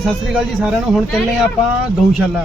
ਸਤਿ ਸ੍ਰੀ ਅਕਾਲ ਜੀ ਸਾਰਿਆਂ ਨੂੰ। ਹੁਣ ਚੱਲੇ ਆਪਾਂ ਗਊਸ਼ਾਲਾ।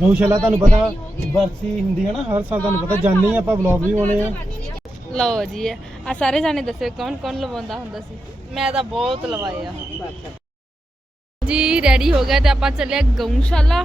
ਗਊਸ਼ਾਲਾ ਤੁਹਾਨੂੰ ਪਤਾ ਵਰਸੀ ਹੁੰਦੀ ਹੈ ਨਾ, ਹਰ ਸਾਲ ਤੁਹਾਨੂੰ ਪਤਾ ਜਾਂਦੇ ਹੀ ਆਪਾਂ ਵਲੌਗ ਵੀ ਪਾਉਣੇ ਆ। ਲਓ ਜੀ ਆ ਸਾਰੇ ਜਾਣੇ ਦੱਸਿਓ ਕੌਣ ਕੌਣ ਲਵਾਉਂਦਾ ਹੁੰਦਾ ਸੀ? ਮੈਂ ਤਾਂ ਬਹੁਤ ਲਵਾਏ ਆ। ਜੀ ਰੈਡੀ ਹੋ ਗਿਆ ਤੇ ਆਪਾਂ ਚੱਲੇ ਗਊਸ਼ਾਲਾ।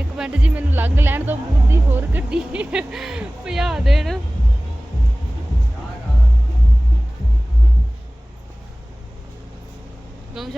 ਇੱਕ ਮਿੰਟ ਜੀ, ਮੈਨੂੰ ਲੰਘ ਲੈਣ ਤੋਂ ਮੂੰਹ ਹੋਰ ਗੱਡੀ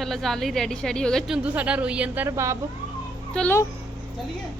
ਗਊਸ਼ਾਲਾ ਜਾਣ ਲਈ ਰੈਡੀ ਸ਼ੈਡੀ ਹੋ ਗਿਆ ਚੁੰਦੂ ਸਾਡਾ ਰੋਈ ਅੰਦਰ ਬਾਬ ਚਲੋ।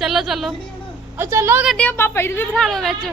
ਚਲੋ ਚਲੋ। ਉਹ ਚਲੋ ਗੱਡੀ ਪਾਪਾ ਜੀ ਵੀ ਬਿਠਾ ਲਓ ਵਿੱਚ।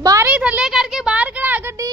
ਬਾਹਰ ਹੀ ਥੱਲੇ ਕਰਕੇ ਬਾਹਰ ਕਢਾ ਗੱਡੀ।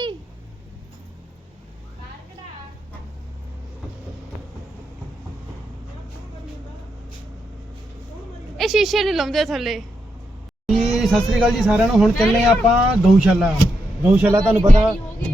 ਇਹ ਸ਼ੀਸ਼ੇ ਨਹੀਂ ਲਾਉਂਦੇ ਥੱਲੇ। ਜੀ ਸਤਿ ਸ੍ਰੀ ਅਕਾਲ ਜੀ ਸਾਰਿਆਂ ਨੂੰ। ਹੁਣ ਚੱਲੇ ਆਪਾਂ ਗਊਸ਼ਾਲਾ। ਗਊਸ਼ਾਲਾ ਤੁਹਾਨੂੰ ਪਤਾ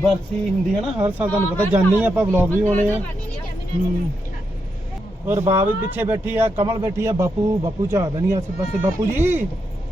ਵਰਸੀ ਹੁੰਦੀ ਹੈ ਨਾ ਹਰ ਸਾਲ ਤੁਹਾਨੂੰ ਪਤਾ ਜਾਂਦੇ ਹੀ ਆਪਾਂ ਵਲੌਗ ਵੀ ਪਾਉਣੇ ਆ। ਹੂੰ। ਔਰ ਬਾ ਵੀ ਪਿੱਛੇ ਬੈਠੀ ਆ ਕਮਲ ਬੈਠੀ ਆ ਬਾਪੂ ਬਾਪੂ ਝਾੜਦਾ ਨਹੀਂ ਆਸੇ ਪਾਸੇ। ਬਾਪੂ ਜੀ?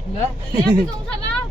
ਗਊਸ਼ਾਲਾ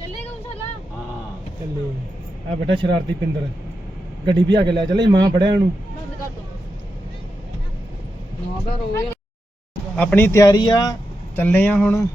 ਚੱਲੇ ਗਊਸ਼ਾਲਾ ਹਾਂ। ਚੱਲੇ। ਆ ਬੇਟਾ ਸ਼ਰਾਰਤੀ ਪਿੰਦਰ। ਗੱਡੀ ਵੀ ਆ ਕੇ ਲੈ ਚੱਲੇ ਮਾਂ ਫੜਿਆ ਉਹਨੂੰ। ਬੰਦ ਕਰ ਦੋ। ਆਪਣੀ ਤਿਆਰੀ ਆ ਚੱਲੇ ਆ ਹੁਣ।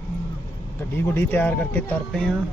ਗੱਡੀ ਗੁੱਡੀ ਤਿਆਰ ਕਰਕੇ ਤੁਰ ਪਏ ਆ।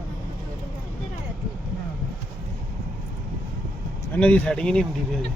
ਇਹਨਾਂ ਦੀ ਸੈਟਿੰਗ ਹੀ ਨਹੀਂ ਹੁੰਦੀ ਵੀ ਅਜੇ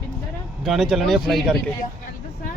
ਪਿੰਦਰ ਗਾਣੇ ਚੱਲਣੇ ਆ ਫਲਾਈ ਕਰਕੇ। ਗੱਲ ਦੱਸਾਂ?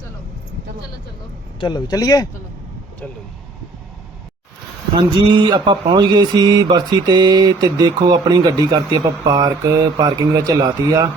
ਚਲੋ। ਚਲੋ। ਚਲੋ ਚਲੋ। ਵੀ ਚੱਲੀਏ? ਚਲੋ। ਚਲੋ ਜੀ। ਹਾਂਜੀ ਆਪਾਂ ਪਹੁੰਚ ਗਏ ਸੀ ਬਰਸੀ ਤੇ ਤੇ ਦੇਖੋ ਆਪਣੀ ਗੱਡੀ ਕਰਤੀ ਆਪਾਂ ਪਾਰਕ। ਪਾਰਕਿੰਗ ਵਿੱਚ ਲਾਤੀ ਆ।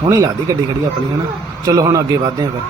ਸੋਹਣੀ ਲੱਗਦੀ ਗੱਡੀ ਖੜੀ ਆਪਣੀ ਹਨਾ? ਚਲੋ ਹੁਣ ਅੱਗੇ ਵਧਦੇ ਆ ਫਿਰ।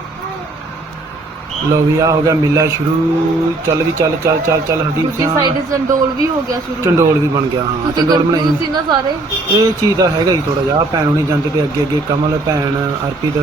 ਲੋ ਵੀ ਆ ਹੋ ਗਿਆ ਮੇਲਾ ਸ਼ੁਰੂ ਚੱਲ ਵੀ ਚੱਲ ਚੱਲ ਚੱਲ ਚੱਲ ਹਰਦੀਪ ਦੂਜੀ ਸਾਈਡ ਸਿੰਘ ਚੰਡੋਲ ਵੀ ਹੋ ਗਿਆ ਸ਼ੁਰੂ। ਚੰਡੋਲ ਵੀ ਬਣ ਗਿਆ ਹਾਂ ਤੁਸੀਂ ਚੰਡੋਲ confuse ਬਣਾਈ। ਸੀ ਨਾ ਸਾਰੇ। ਇਹ ਚੀਜ਼ ਦਾ ਹੈਗਾ ਹੀ ਥੋੜਾ ਜਿਹਾ ਭੈਣ ਨਹੀਂ ਜਾਂਦੇ ਤੇ ਅੱਗੇ ਅੱਗੇ ਕਮਲ ਭੈਣ ਅਰਪਿਤ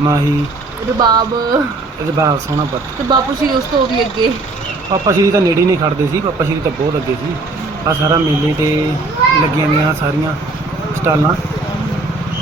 ਮਾਹੀ। ਰਬਾਬ। ਇਹਦੇ ਬਾਪ ਸੋਹਣਾ ਪਰ ਤੇ ਬਾਪੂ ਜੀ ਉਸ ਤੋਂ ਵੀ ਅੱਗੇ। ਪਾਪਾ ਸ਼੍ਰੀ ਤਾਂ ਨੇੜੇ ਹੀ ਨਹੀਂ ਖੜਦੇ ਸੀ ਪਾਪਾ ਸ਼੍ਰੀ ਤਾਂ ਬਹੁਤ ਅੱਗੇ ਸੀ। ਆ ਸਾਰਾ ਮੇਲੇ ਤੇ ਲੱਗੀਆਂ ਦੀਆਂ ਸਾਰੀਆਂ ਸਟਾਲਾਂ।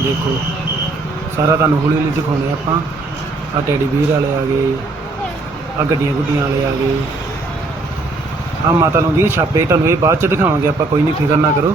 ਦੇਖੋ ਸਾਰਾ ਤੁਹਾਨੂੰ ਹੌਲੀ ਹੌਲੀ ਦਿਖਾਉਣੇ ਆਪਾਂ। ਆ ਟੈਡੀ ਬੀਰ ਵਾਲੇ ਆ ਗਏ ਆ ਗੱਡੀਆਂ ਗੁੱਡੀਆਂ ਵਾਲੇ ਆ ਗਏ। ਆ ਮਾਤਾ ਨੂੰ ਦੀਆਂ ਛਾਪੇ ਤੁਹਾਨੂੰ ਇਹ ਬਾਅਦ ਚ ਦਿਖਾਵਾਂਗੇ ਆਪਾਂ ਕੋਈ ਨਹੀਂ ਫਿਕਰ ਨਾ ਕਰੋ।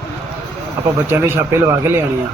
ਆਪਾਂ ਬੱਚਿਆਂ ਦੇ ਛਾਪੇ ਲਵਾ ਕੇ ਲਿਆਣੇ ਆ।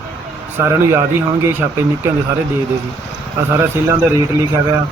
ਸਾਰਿਆਂ ਨੂੰ ਯਾਦ ਹੀ ਹੋਣਗੇ ਛਾਪੇ ਨਿੱਕੇ ਹੁੰਦੇ ਸਾਰੇ ਦੇਖਦੇ ਸੀ ਆ ਸਾਰਾ ਸੇਲਾਂ ਦਾ ਰੇਟ ਲਿਖਿਆ ਹੋਇਆ।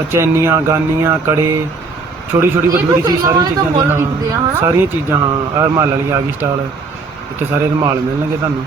ਆ ਚੈਨੀਆਂ ਗਾਨੀਆਂ ਕੜੇ ਛੋਟੀ ਛੋਟੀ ਵੱਡੀ ਵੱਡੀ ਚੀਜ਼ ਸਾਰੀਆਂ ਚੀਜ਼ਾਂ ਦੇ ਹਾਂ? ਸਾਰੀਆਂ ਚੀਜ਼ਾਂ ਹਾਂ। ਆ ਰੁਮਾਲ ਵਾਲੀ ਆ ਗਈ ਸਟਾਲ। ਇੱਥੇ ਸਾਰੇ ਰੁਮਾਲ ਮਿਲਣਗੇ ਤੁਹਾਨੂੰ।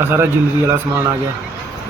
ਆ ਸਾਰਾ ਜਿਲਰੀ ਵਾਲਾ ਸਮਾਨ ਆ ਗਿਆ।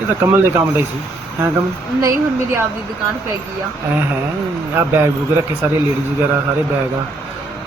ਇਹ ਤਾਂ ਕਮਲ ਦੇ ਕੰਮ ਦਾ ਹੀ ਸੀ। ਹੈ ਕਮਲ? ਨਹੀਂ ਹੁਣ ਮੇਰੀ ਆਪਦੀ ਦੁਕਾਨ ਪੈ ਗਈ ਆ। ਐ ਹੈ ਆ ਬੈਗ ਬੁਗ ਰੱਖੇ ਸਾਰੇ ਲੇਡੀਜ਼ ਵਗੈਰਾ ਸਾਰੇ ਬੈਗ ਆ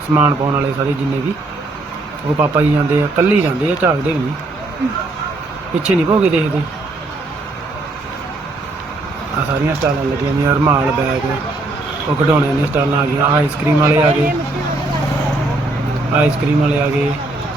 ਸਮਾਨ ਪਾਉਣ ਵਾਲੇ ਸਾਰੇ ਜਿੰਨੇ ਵੀ। ਉਹ ਪਾਪਾ ਜੀ ਜਾਂਦੇ ਆ ਕੱਲੇ ਹੀ ਜਾਂਦੇ ਆ ਝਾਕਦੇ ਵੀ ਨਹੀਂ। ਪਿੱਛੇ ਨਹੀਂ ਭੋਗੇ ਦੇਖਦੇ। ਆ ਸਾਰੀਆਂ ਸਟਾਲਾਂ ਲੱਗੀਆਂ ਨੇ ਰਮਾਲ ਬੈਗ ਉਹ ਕਢਾਉਣੇ ਨੇ ਸਟਾਲਾਂ ਆ ਗਈਆਂ ਆਈਸਕ੍ਰੀਮ ਵਾਲੇ ਆ ਗਏ। ਆਈਸਕ੍ਰੀਮ ਵਾਲੇ ਆ ਗਏ।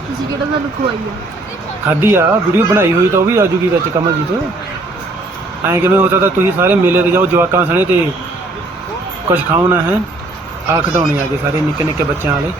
ਤੁਸੀਂ ਕਿਹੜਾ ਸਾਨੂੰ ਖਵਾਈ ਆ ਖਾਧੀ ਆ ਵੀਡੀਓ ਬਣਾਈ ਹੋਈ ਤਾਂ ਉਹ ਵੀ ਆਜੂਗੀ ਵਿੱਚ ਕਮਲ ਜੀ ਤੋਂ ਐਂ ਕਿਵੇਂ ਹੋ ਸਕਦਾ ਤੁਸੀਂ ਸਾਰੇ ਮੇਲੇ ਤੇ ਜਾਓ ਜਵਾਕਾਂ ਸਣੇ ਤੇ ਕੁਝ ਖਾਉਣਾ ਹੈ? ਆ ਖਿਡੌਣੇ ਆ ਗਏ ਸਾਰੇ ਨਿੱਕੇ ਨਿੱਕੇ ਬੱਚਿਆਂ ਵਾਲੇ।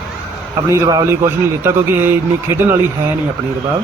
ਆਪਣੀ ਰਬਾਬ ਲਈ ਕੁਝ ਨਹੀਂ ਲਿੱਤਾ ਕਿਉਂਕਿ ਇਹ ਇੰਨੀ ਖੇਡਣ ਵਾਲੀ ਹੈ ਨਹੀਂ ਆਪਣੀ ਰਬਾਬ।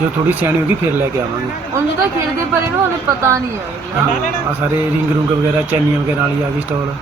ਜੇ ਥੋੜੀ ਸਿਆਣੀ ਹੋਗੀ ਫਿਰ ਲੈ ਕੇ ਆਵਾਂਗੇ। ਉਂਝ ਤਾਂ ਖੇਡਦੇ ਪਰ ਇਹਨੂੰ ਹਲੇ ਪਤਾ ਨਹੀਂ ਆ ਆ ਸਾਰੇ ਰਿੰਗ ਰੁੰਗ ਵਗੈਰਾ ਚੈਨੀਆਂ ਵਗੈਰਾ ਵਾਲੀ ਆ ਗਈ ਸਟਾਲ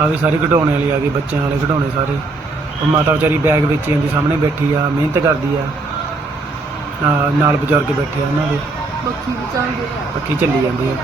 ਆ ਵੀ ਸਾਰੇ ਖਿਡੌਣੇ ਵਾਲੀ ਆ ਗਈ ਬੱਚਿਆਂ ਵਾਲੇ ਖਿਡੌਣੇ ਸਾਰੇ। ਉਹ ਮਾਤਾ ਵਿਚਾਰੀ ਬੈਗ ਵੇਚੀ ਜਾਂਦੀ ਸਾਹਮਣੇ ਬੈਠੀ ਆ ਮਿਹਨਤ ਕਰਦੀ ਆ, ਨਾਲ ਬਜ਼ੁਰਗ ਬੈਠੇ ਆ ਉਹਨਾਂ ਦੇ। ਬੱਖੀ ਵਿਚਾਂਗੇ ਪੱਕੀ ਚੱਲੀ ਜਾਂਦੀ ਆ।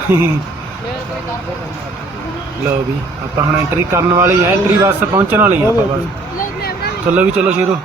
ਲਓ ਵੀ ਆਪਾਂ ਹੁਣ ਐਂਟਰੀ ਕਰਨ ਵਾਲੇ ਆ ਐਂਟਰੀ ਬਸ ਪਹੁੰਚਣ ਵਾਲੇ ਆ ਆਪਾਂ ਬਸ। ਚਲੋ ਵੀ ਚਲੋ ਸ਼ੁਰੂ।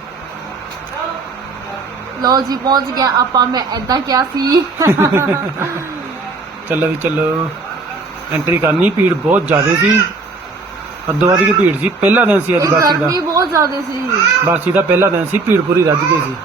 ਲੋ ਜੀ ਪਹੁੰਚ ਗਿਆ। ਆਪਾਂ ਮੈਂ ਐਦਾਂ ਕਿਹਾ ਸੀ। ਚਲੋ ਵੀ ਚਲੋ। ਐਂਟਰੀ ਕਰਨੀ ਭੀੜ ਬਹੁਤ ਜ਼ਿਆਦਾ ਸੀ। ਅੱਧੋ ਵੱਧ ਕੇ ਭੀੜ ਸੀ। ਪਹਿਲਾ ਦਿਨ ਸੀ ਅੱਜ ਬਾਸੀ ਦਾ। ਗਰਮੀ ਬਹੁਤ ਜ਼ਿਆਦਾ ਸੀ। ਬਾਸੀ ਦਾ ਪਹਿਲਾ ਦਿਨ ਸੀ ਭੀੜ ਪੂਰੀ ਰੱਜ ਗਈ ਸੀ।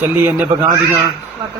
ਚੱਲੀ ਇੰਨੇ ਬਗਾਂ ਦੀਆਂ।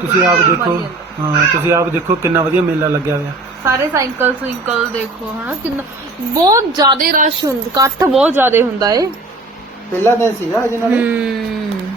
ਤੁਸੀਂ ਆਪ ਦੇਖੋ। ਹਾਂ। ਤੁਸੀਂ ਆਪ ਦੇਖੋ ਕਿੰਨਾ ਵਧੀਆ ਮੇਲਾ ਲੱਗਿਆ ਹੋਇਆ। ਸਾਰੇ ਸਾਈਕਲ ਸਾਈਕਲ ਦੇਖੋ ਹਨਾ ਕਿੰਨਾ ਬਹੁਤ ਜ਼ਿਆਦਾ ਰਸ਼ ਹੁੰਦਾ ਇਕੱਠ ਬਹੁਤ ਜ਼ਿਆਦਾ ਹੁੰਦਾ ਏ। ਪਹਿਲਾ ਦਿਨ ਸੀਗਾ ਅਜੇ ਨਾਲੇ। ਹਮ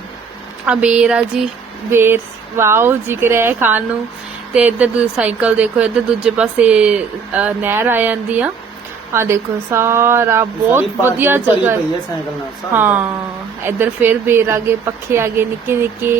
ਆ ਬੇਰ ਆ ਜੀ ਬੇਰ ਵਾਓ ਜਿਗਰ ਹੈ ਖਾਣ ਨੂੰ। ਤੇ ਇੱਧਰ ਦੂਜੀ ਸਾਈਕਲ ਦੇਖੋ ਇੱਧਰ ਦੂਜੇ ਪਾਸੇ ਨਹਿਰ ਆ ਜਾਂਦੀ ਆ। ਆ ਦੇਖੋ ਸਾਰਾ ਬਹੁਤ ਵਧੀਆ ਜਗ੍ਹਾ ਹੈ। ਹੈ ਸਾਈਕਲ ਨਾਲ ਸਾਰੀ ਹਾਂ ਇੱਧਰ ਫੇਰ ਬੇਰ ਆ ਗਏ ਪੱਖੇ ਆ ਗਏ ਨਿੱਕੇ ਨਿੱਕੇ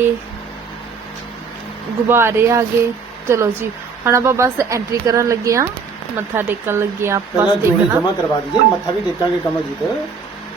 ਗੁਬਾਰੇ ਆ ਗਏ। ਚਲੋ ਜੀ ਹੁਣ ਆਪਾਂ ਬਸ ਐਂਟਰੀ ਕਰਨ ਲੱਗੇ ਆ ਮੱਥਾ ਟੇਕਣ ਲੱਗੇ ਆ ਬਸ ਦੇਖਣਾ। ਜਮਾ ਕਰਵਾ ਦਈਏ ਮੱਥਾ ਵੀ ਟੇਕਾਂਗੇ ਕਮਲ ਜੀ ਤੇ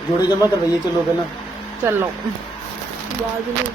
ਜੋੜੇ ਜਮਾ ਕਰਵਾਈਏ ਚਲੋ ਪਹਿਲਾਂ। ਚਲੋ। ਆਵਾਜ਼ ਨੂੰ?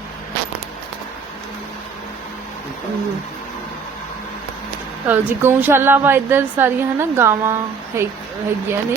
ਜੀ ਗਊਸ਼ਾਲਾ ਵਾ ਇੱਧਰ ਸਾਰੀਆਂ ਹਨਾ ਗਾਵਾਂ ਹੈ- ਹੈਗੀਆਂ ਨੇ।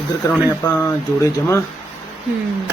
ਇੱਧਰ ਕਰਾਉਣੇ ਆਪਾਂ ਜੋੜੇ ਜਮਾ। ਹੂੰ।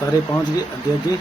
ਸਾਰੇ ਪਹੁੰਚ ਗਏ ਅੱਗੇ ਅੱਗੇ।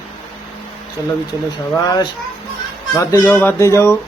ਚਲੋ ਵੀ ਚਲੋ ਸ਼ਾਬਾਸ਼। ਵਾਦੇ ਜਾਓ ਵਾਦੇ ਜਾਓ।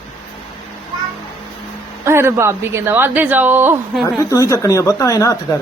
ਅਰੇ ਬਾਬੀ ਕਹਿੰਦਾ ਵਾਦੇ ਜਾਓ। ਅੱਜ ਤੂੰ ਹੀ ਚੱਕਣੀਆਂ ਬੱਤਾਂ ਇਹ ਨਾ ਹੱਥ ਕਰ।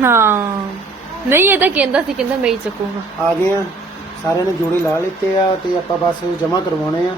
ਹਾਂ। ਨਹੀਂ ਇਹ ਤਾਂ ਕਹਿੰਦਾ ਸੀ ਕਹਿੰਦਾ ਮੈਂ ਹੀ ਚੱਕੂਗਾ। ਆ ਗਏ ਆ। ਸਾਰਿਆਂ ਨੇ ਜੋੜੇ ਲਾ ਲਿੱਤੇ ਆ ਤੇ ਆਪਾਂ ਬਸ ਜਮਾ ਕਰਵਾਉਣੇ ਆ।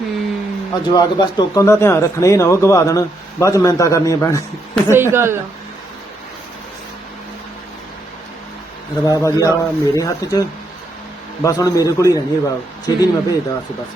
ਹੂੰ। ਆ ਜਵਾਕ ਬਸ ਟੋਕਨ ਦਾ ਧਿਆਨ ਰੱਖਣਾ ਹੀ ਨਾ ਉਹ ਗਵਾ ਦੇਣ ਬਾਅਦ ਚ ਮਿਹਨਤਾਂ ਕਰਨੀਆਂ ਪੈਣ। ਸਹੀ ਗੱਲ ਆ। ਰਬਾਬ ਆ ਗਿਆ ਮੇਰੇ ਹੱਥ 'ਚ ਬਸ ਹੁਣ ਮੇਰੇ ਕੋਲ ਹੀ ਰਹਿਣੀ ਰਬਾਬ ਛੇਤੀ ਨਹੀਂ ਮੈਂ ਭੇਜਦਾ ਆਸੇ ਬਸ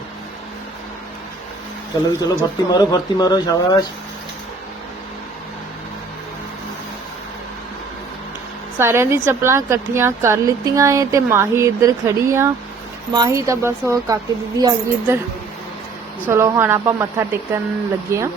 ਚਲੋ ਵੀ ਚਲੋ ਫਰਤੀ ਮਾਰੋ ਫਰਤੀ ਮਾਰੋ ਸ਼ਾਬਾਸ਼। ਸਾਰਿਆਂ ਦੀ ਚੱਪਲਾਂ ਇਕੱਠੀਆਂ ਕਰ ਲਿੱਤੀਆਂ ਏ ਤੇ ਮਾਹੀ ਇੱਧਰ ਖੜੀ ਆ। ਮਾਹੀ ਤਾਂ ਬਸ ਉਹ ਕਾਕੇ ਦੀਦੀ ਆ ਗਈ ਇੱਧਰ। ਚਲੋ ਹੁਣ ਆਪਾਂ ਮੱਥਾ ਟੇਕਣ ਲੱਗੇ ਆ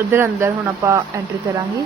ਇੱਧਰ ਅੰਦਰ ਹੁਣ ਆਪਾਂ ਐਂਟਰ ਕਰਾਂਗੇ।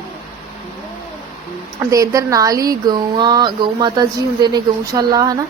ਤੇ ਇੱਧਰ ਨਾਲ ਹੀ ਗਊਆਂ, ਗਊ ਮਾਤਾ ਜੀ ਹੁੰਦੇ ਨੇ, ਗਊਸ਼ਾਲਾ, ਹਨਾ?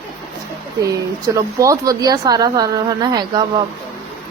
ਤੇ ਚਲੋ ਬਹੁਤ ਵਧੀਆ ਸਾਰਾ ਸਾਰਾ ਹਨਾ ਹੈਗਾ ਵਾ।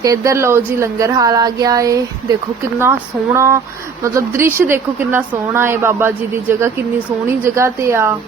ਤੇ ਇਧਰ ਲਓ ਜੀ, ਲੰਗਰ ਹਾਲ ਆ ਗਿਆ ਏ। ਦੇਖੋ ਕਿੰਨਾ ਸੋਹਣਾ, ਮਤਲਬ ਦ੍ਰਿਸ਼ ਦੇਖੋ ਕਿੰਨਾ ਸੋਹਣਾ ਏ। ਬਾਬਾ ਜੀ ਦੀ ਜਗ੍ਹਾ ਕਿੰਨੀ ਸੋਹਣੀ ਜਗ੍ਹਾ ਤੇ ਆ।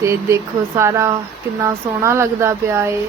ਤੇ ਦੇਖੋ ਸਾਰਾ ਕਿੰਨਾ ਸੋਹਣਾ ਲੱਗਦਾ ਪਿਆ ਏ।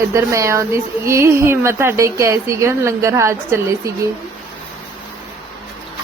ਇੱਧਰ ਮੈਂ ਆਉਂਦੀ ਸੀਗੀ ਮੱਥਾ ਟੇਕ ਕੇ ਆਈ ਸੀਗੀ ਹੁਣ ਲੰਗਰ ਹਾਲ ਚ ਚੱਲੇ ਸੀਗੇ।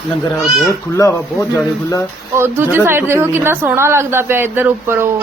ਲੰਗਰ ਹਾਲ ਬਹੁਤ ਖੁੱਲਾ ਵਾ ਬਹੁਤ ਜ਼ਿਆਦਾ ਖੁੱਲਾ ਉਹ ਦੂਜੀ ਸਾਈਡ ਦੇਖੋ ਕਿੰਨੀ। ਸੋਹਣਾ ਲੱਗਦਾ ਪਿਆ ਇੱਧਰ ਉੱਪਰ ਉਹ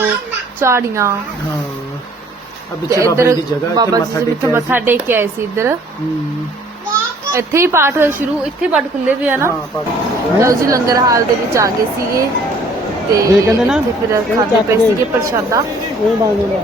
ਝਾੜੀਆਂ। ਹਾਂ। ਆ ਪਿੱਛੇ ਬਾਬਾ ਜੀ ਦੀ ਜਗ੍ਹਾ ਬਾਬਾ ਮੱਥਾ ਜੀ ਜਿੱਥੇ ਟੇਕਿਆ ਮੱਥਾ ਟੇਕ ਕੇ ਆਏ ਸੀ ਇੱਧਰ। ਇੱਥੇ ਹੀ ਪਾਠ ਹੋਇਆ ਸ਼ੁਰੂ ਇੱਥੇ ਪਾਠ ਖੁੱਲੇ ਵੀ ਆ ਨਾ। ਲਓ ਜੀ ਲੰਗਰ ਹਾਲ ਦੇ ਵਿੱਚ ਆ ਗਏ ਸੀਗੇ। ਤੇ ਇਹ ਕਹਿੰਦੇ ਨਾ, ਇੱਥੇ ਫਿਰ ਖਾਂਦੇ ਪਏ। ਸੀਗੇ ਪ੍ਰਸ਼ਾਦਾ। ਉਹ ਬੰਦ ਹੁੰਦਾ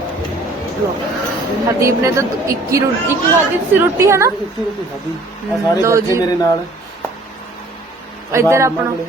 ਹਰਦੀਪ ਨੇ ਤਾਂ 21 ਰੋਟੀ ਇੱਕ ਖਾਧੀ ਸੀ ਰੋਟੀ ਹੈ ਨਾ? ਰੋਟੀ ਖਾਦੀ ਆ ਹਮ, ਸਾਰੇ ਲਓ ਬੱਚੇ ਜੀ। ਮੇਰੇ ਨਾਲ। ਇੱਧਰ ਆਪਣਾ। ਕੋਲੇ।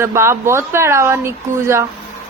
ਰਬਾਬ ਬਹੁਤ ਭੈੜਾ ਵਾ ਨਿੱਕੂ ਜਾ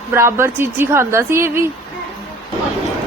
ਬਰਾਬਰ ਚੀਚੀ ਖਾਂਦਾ ਸੀ ਇਹ ਵੀ।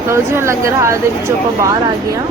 ਲਓ ਜੀ ਹੁਣ ਲੰਗਰ ਹਾਲ ਦੇ ਵਿੱਚੋਂ ਆਪਾਂ ਬਾਹਰ ਆ ਗਏ ਆ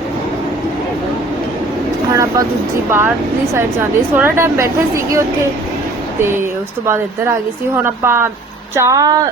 ਹੁਣ ਆਪਾਂ ਦੂਜੀ ਬਾਹਰਲੀ ਸਾਈਡ ਜਾਂਦੇ ਥੋੜਾ ਟਾਈਮ ਬੈਠੇ ਸੀਗੇ ਉੱਥੇ ਤੇ ਉਸ ਤੋਂ ਬਾਅਦ ਇੱਧਰ ਆ ਗਏ ਸੀ। ਹੁਣ ਆਪਾਂ ਚਾਹ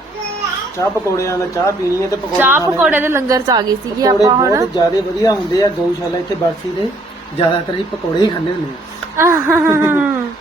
ਚਾਹ ਪਕੌੜਿਆਂ ਦਾ ਚਾਹ ਪੀਣੀ ਹੈ ਤੇ ਪਕੌੜੇ ਚਾਹ ਖਾਣੇ। ਪਕੌੜੇ ਦੇ ਲੰਗਰ ਚ ਆ ਗਏ ਸੀਗੇ ਪਕੌੜੇ ਆਪਾਂ ਹੁਣ। ਬਹੁਤ ਜ਼ਿਆਦਾ ਵਧੀਆ ਹੁੰਦੇ ਆ ਗਊਸ਼ਾਲਾ ਇੱਥੇ ਬਰਸੀ ਦੇ ਜ਼ਿਆਦਾਤਰ ਅਸੀਂ ਪਕੌੜੇ ਹੀ ਖਾਂਦੇ ਹੁੰਦੇ ਆ।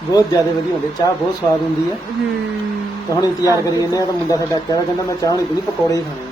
ਬਹੁਤ ਜ਼ਿਆਦਾ ਵਧੀਆ ਹੁੰਦੇ ਚਾਹ ਬਹੁਤ ਸਵਾਦ ਹੁੰਦੀ ਆ। ਹਮ ਤੇ ਹੁਣ ਇੰਤਜ਼ਾਰ ਕਰੀ ਜਾਂਦੇ ਆ ਤਾਂ ਮੁੰਡਾ ਸਾਡਾ ਕਹਿੰਦਾ ਕਹਿੰਦਾ ਮੈਂ ਚਾਹ ਨਹੀਂ ਪੀਣੀ ਪਕੌੜੇ ਹੀ ਖਾਣੇ ਆ।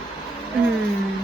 ਹਮ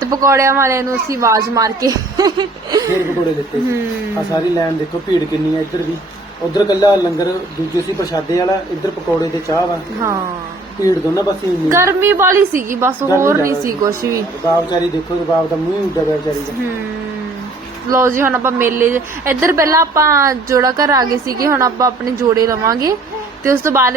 ਤੇ ਪਕੌੜਿਆਂ ਵਾਲੇ ਨੂੰ ਅਸੀਂ ਆਵਾਜ਼ ਮਾਰ ਕੇ। ਫੇਰ ਪਕੌੜੇ ਦਿੱਤੇ ਹਮ ਆ ਸਾਰੀ ਲਾਈਨ ਦੇਖੋ ਭੀੜ ਕਿੰਨੀ ਆ ਇੱਧਰ ਵੀ। ਉਧਰ ਕੱਲਾ ਲੰਗਰ ਦੂਜੇ ਸੀ ਪ੍ਰਸ਼ਾਦੇ ਵਾਲਾ ਇੱਧਰ ਪਕੌੜੇ ਤੇ ਚਾਹ ਵਾ। ਹਾਂ। ਭੀੜ ਦੋਨਾਂ ਪਾਸੇ ਇੰਨੀ। ਗਰਮੀ ਵਾਲੀ ਸੀਗੀ ਬਸ ਹੋਰ ਨਹੀਂ ਸੀ। ਕੁਛ ਵੀ। ਬਾਪ ਵਿਚਾਰੀ ਦੇਖੋ ਬਾਪ ਦਾ ਮੂੰਹ ਹੀ ਉੱਡਾ ਪਿਆ ਵਿਚਾਰੀ ਦਾ। ਹਮ ਲਓ ਜੀ ਹੁਣ ਆਪਾਂ ਮੇਲੇ 'ਚ- ਇੱਧਰ ਪਹਿਲਾਂ ਆਪਾਂ ਜੋੜਾ ਘਰ ਆ ਗਏ ਸੀਗੇ ਹੁਣ ਆਪਾਂ ਆਪਣੇ ਜੋੜੇ ਲਵਾਂਗੇ ਤੇ ਉਸ ਤੋਂ ਬਾਅਦ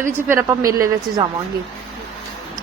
ਵਿੱਚ ਫਿਰ ਆਪਾਂ ਮੇਲੇ ਵਿੱਚ ਜਾਵਾਂਗੇ।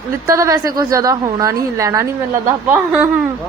ਲਿੱਤਾ ਤਾਂ ਵੈਸੇ ਕੁਝ ਜ਼ਿਆਦਾ ਹੋਣਾ ਨਹੀਂ ਲੈਣਾ ਨਹੀਂ ਮੈਨੂੰ ਲੱਗਦਾ ਆਪਾਂ।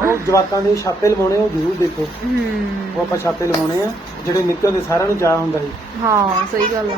ਉਹ ਜਵਾਕਾਂ ਦੇ ਛਾਪੇ ਲਵਾਉਣੇ ਉਹ ਜ਼ਰੂਰ ਦੇਖੋ। ਹਮ ਉਹ ਆਪਾਂ ਛਾਪੇ ਲਵਾਉਣੇ ਆ ਜਿਹੜੇ ਨਿੱਕੇ ਹੁੰਦੇ ਸਾਰਿਆਂ ਨੂੰ ਚਾਹ ਹੁੰਦਾ ਸੀ। ਹਾਂ ਸਹੀ ਗੱਲ ਆ।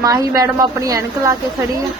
ਮਾਹੀ ਮੈਡਮ ਆਪਣੀ ਐਨਕ ਲਾ ਕੇ ਖੜੀ ਆ।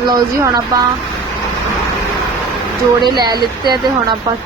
ਲਓ ਜੀ, ਹੁਣ ਆਪਾਂ ਜੋੜੇ ਲੈ ਲਿੱਤੇ ਤੇ ਹੁਣ ਆਪਾਂ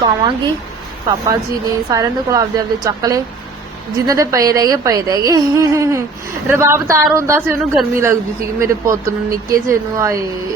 ਪਾਵਾਂਗੇ। ਪਾਪਾ ਜੀ ਨੇ ਸਾਰਿਆਂ ਦੇ ਕੋਲ ਆਪਦੇ ਆਪਦੇ ਚੱਕ ਲਏ। ਜਿਨ੍ਹਾਂ ਦੇ ਪਏ ਰਹਿ ਗਏ, ਪਏ ਰਹਿ ਗਏ। ਰਬਾਬ ਤਾਰ ਹੁੰਦਾ ਸੀ, ਉਹਨੂੰ ਗਰਮੀ ਲੱਗਦੀ ਸੀ ਮੇਰੇ ਪੁੱਤ ਨੂੰ ਨਿੱਕੇ ਜਿਹੇ ਨੂੰ ਆਏ।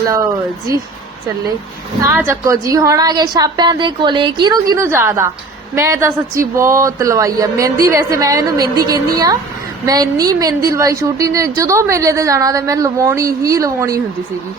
ਲਓ ਜੀ, ਚੱਲੇ। ਆ ਚੱਕੋ ਜੀ, ਹੁਣ ਆ ਗਏ ਛਾਪਿਆਂ ਦੇ ਕੋਲੇ। ਕਿਹਨੂੰ ਕਿਹਨੂੰ ਜ਼ਿਆਦਾ ਮੈਂ ਤਾਂ ਸੱਚੀ ਬਹੁਤ ਲਵਾਈ ਆ। ਮਹਿੰਦੀ ਵੈਸੇ ਮੈਂ ਇਹਨੂੰ ਮਹਿੰਦੀ ਕਹਿੰਦੀ ਆ। ਮੈਂ ਇੰਨੀ ਮਹਿੰਦੀ ਲਵਾਈ ਛੋਟੀ ਨੇ ਜਦੋਂ ਮੇਲੇ ਤੇ ਜਾਣਾ ਤੇ ਮੈਂ ਲਵਾਉਣੀ ਹੀ ਲਵਾਉਣੀ ਹੁੰਦੀ ਸੀਗੀ।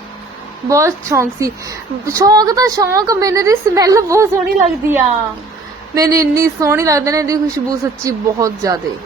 ਬਹੁਤ ਸ਼ੌਂਕ ਸੀ। ਸ਼ੌਂਕ ਤਾਂ ਸ਼ੌਂਕ, ਮੈਨੂੰ ਇਹਦੀ ਸਮੈਲ ਬਹੁਤ ਸੋਹਣੀ ਲੱਗਦੀ ਆ। ਮੈਨੂੰ ਇੰਨੀ ਸੋਹਣੀ ਲੱਗਦੀ ਨੇ, ਇਹਦੀ ਖੁਸ਼ਬੂ ਸੱਚੀ ਬਹੁਤ ਜ਼ਿਆਦੇ।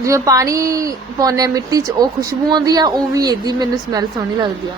ਜਿਵੇਂ ਪਾਣੀ ਪਾਉਂਦੇ ਆ ਮਿੱਟੀ 'ਚ, ਉਹ ਖੁਸ਼ਬੂ ਆਉਂਦੀ ਆ ਉਵੇਂ ਹੀ ਇਹਦੀ ਮੈਨੂੰ ਸਮੈਲ ਸੋਹਣੀ ਲੱਗਦੀ ਆ।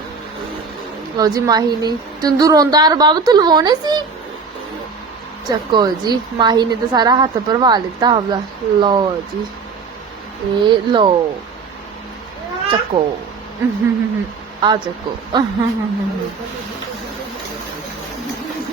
ਲਓ ਜੀ ਮਾਹੀ ਨੇ। ਚੰਦੂ ਰੋਂਦਾ ਰਬਾਬ ਤੂੰ ਲਵਾਉਣੇ ਸੀ? ਚੱਕੋ ਜੀ, ਮਾਹੀ ਨੇ ਤਾਂ ਸਾਰਾ ਹੱਥ ਭਰਵਾ ਲਿੱਤਾ ਆਪਦਾ। ਲਓ ਜੀ, ਇਹ ਲਓ। ਚੱਕੋ। ਆ ਚੱਕੋ।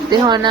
ਤੇ ਹੁਣ,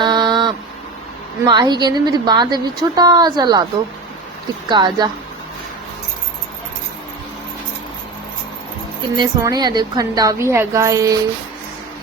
ਮਾਹੀ ਕਹਿੰਦੀ ਮੇਰੀ ਬਾਹ ਤੇ ਵੀ ਛੋਟਾ ਜਿਹਾ ਲਾ ਦੋ, ਟਿੱਕਾ ਜਾ ਕਿੰਨੇ ਸੋਹਣੇ ਆ, ਦੇਖੋ, ਖੰਡਾ ਵੀ ਹੈਗਾ ਏ।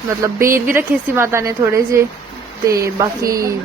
ਮਤਲਬ ਬੇਰ ਵੀ ਰੱਖੇ ਸੀ ਮਾਤਾ ਨੇ ਥੋੜੇ ਜੇ ਤੇ ਬਾਕੀ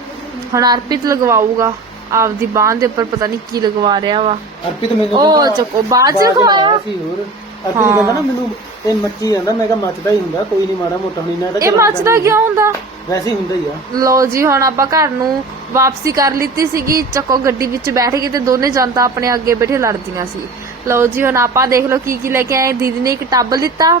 ਹੁਣ ਅਰਪਿਤ ਲਗਵਾਊਗਾ। ਆਪਦੀ ਬਾਂਹ ਦੇ ਉੱਪਰ ਪਤਾ ਨਹੀਂ ਕੀ ਲਗਵਾ ਰਿਹਾ ਵਾ। ਅਰਪਿਤ ਮੈਨੂੰ ਉਹ ਕਹਿੰਦਾ- ਚੱਕੋ ਬਾਅਦ ਚ ਬਾਅਦ ਲਗਵਾਇਆ? ਸੀ ਹੋਰ। ਅਰਪਿਤ ਕਹਿੰਦਾ ਨਾ ਮੈਨੂੰ ਇਹ ਮੱਚੀ ਜਾਂਦਾ ਮੈਂ ਕਿਹਾ ਮੱਚਦਾ ਹੀ ਹੁੰਦਾ ਕੋਈ ਨਹੀਂ ਮਾੜਾ ਮੋਟਾ ਹੁਣੀ ਨਾ ਤਾਂ ਇਹ ਮੱਚਦਾ ਨਹੀਂ। ਕਿਉਂ ਹੁੰਦਾ? ਵੈਸੇ ਹੀ ਹੁੰਦਾ ਹੀ ਆ। ਲੋ ਜੀ ਹੁਣ ਆਪਾਂ ਘਰ ਨੂੰ ਵਾਪਸੀ ਕਰ ਲਿੱਤੀ ਸੀਗੀ। ਚੱਕੋ ਗੱਡੀ ਵਿੱਚ ਬੈਠ ਗਏ ਤੇ ਦੋਨੇ ਜਨਤਾ ਆਪਣੇ ਅੱਗੇ ਬੈਠੇ ਲੜਦੀਆਂ ਸੀ। ਲੋ ਜੀ ਹੁਣ ਆਪਾਂ ਦੇਖ ਲਓ ਕੀ ਕੀ ਲੈ ਕੇ ਆਏ। ਦੀਦੀ ਨੇ ਇੱਕ ਟੱਬ ਲਿੱਤਾ।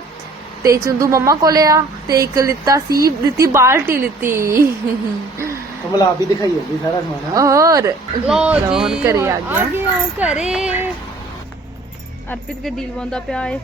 ਤੇ ਚੁੰਦੂ ਮੰਮਾ ਕੋਲੇ ਆ ਤੇ ਇੱਕ ਲਿੱਤਾ ਸੀ ਲਿੱਤੀ ਬਾਲਟੀ ਲਿੱਤੀ। ਕਮਲ ਵੀ ਦਿਖਾਈ ਜਾਂਦੀ ਸਾਰਾ ਸਮਾਨ। ਹੋਰ? ਲੋ ਹੁਣ ਘਰੇ ਆ ਗਿਆ ਆ। ਗਿਆ ਘਰੇ। ਅਰਪਿਤ ਗੱਡੀ ਲਵਾਉਂਦਾ ਪਿਆ ਏ।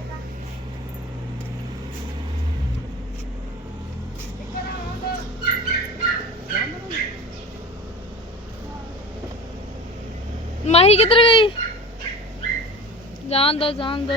ਮਾਹੀ ਕਿੱਧਰ ਗਈ? ਜਾਣ ਦੋ ਜਾਣ ਦੋ।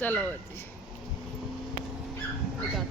ਚਲੋ ਜੀ ਨਿਕਾਲ।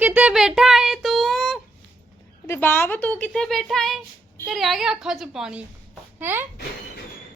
ਕਿੱਥੇ ਬੈਠਾ ਏ ਤੂੰ ਤੇ ਬਾਬ ਤੂੰ ਕਿੱਥੇ ਬੈਠਾ ਏ ਘਰੇ ਆ ਗਿਆ ਅੱਖਾਂ 'ਚ ਪਾਣੀ ਹੈ